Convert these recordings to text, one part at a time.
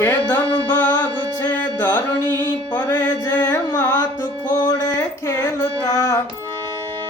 કે ધન ભાગ છે, ધરણી પરે જે માત ખોડે ખેલતા.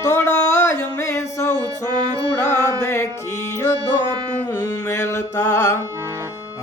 તોડાય મેં સૌ છોરુડા દેખી દો તું મેલતા.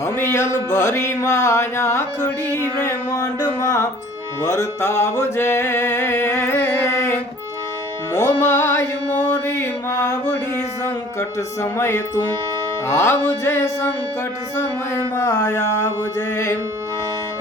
અમિયલ ભરી માં આખડી રે મંડમાં વર્તાવજે મોમાય મોરી માવડી સંકટ સમય તું. આવજે સંકટ સમયમાં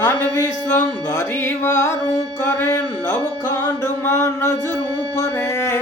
અન વિશ્વમ ભરી વારું કરે નવખંડમાં નજરું ફરે.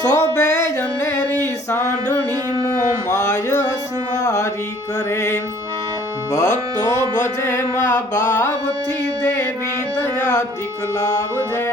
શોભે જનેરી સાંઢણી મો માય સવારી કરે. ભક્તો ભજે મા ભાવથી દેવી દયા દીકલાવજે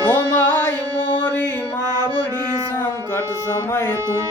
મોમાય મોરી માવડી સંકટ સમય તું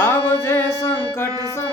આવજે સંકટ સમય.